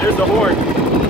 There's the horn.